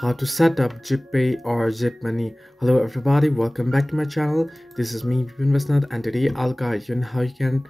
how to set up Zip Pay or Zip Money. Hello everybody, welcome back to my channel. This is me Vipin and today I'll guide you on how you can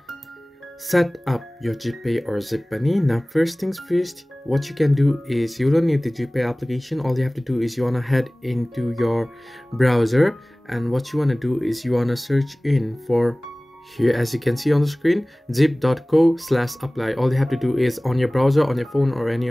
set up your Zip Pay or Zip Money. Now first things first, what you can do is you don't need the Zip Pay application. All you have to do is you want to head into your browser and what you want to do is you want to search in for here as you can see on the screen zip.co slash apply. All you have to do is on your browser on your phone or any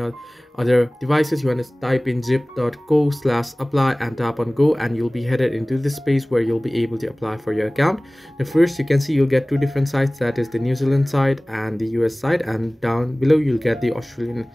other devices you want to type in zip.co slash apply and tap on go and you'll be headed into this space where you'll be able to apply for your account. The first you can see you'll get two different sites. That is the new zealand side and the us side and down below you'll get the australian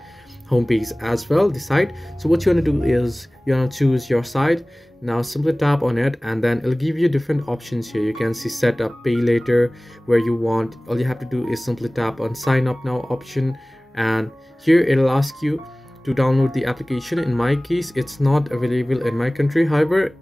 homepage as well the site. So what you want to do is you want to choose your site now simply tap on it and then it'll give you different options here. You can see set up pay later where you want. All you have to do is simply tap on sign up now option and here it'll ask you to download the application. In my case it's not available in my country. However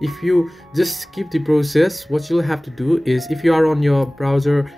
if you just skip the process what you'll have to do is if you are on your browser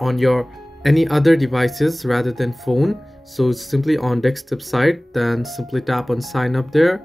on your any other devices rather than phone so simply on desktop side then simply tap on sign up there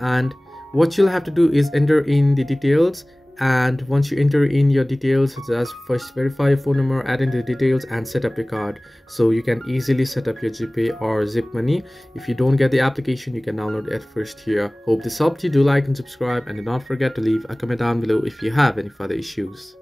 and what you'll have to do is enter in the details and once you enter in your details just first verify your phone number add in the details and set up your card. So you can easily set up your zip pay or zip money. If you don't get the application you can download it first here. Hope this helped you. Do like and subscribe and do not forget to leave a comment down below if you have any further issues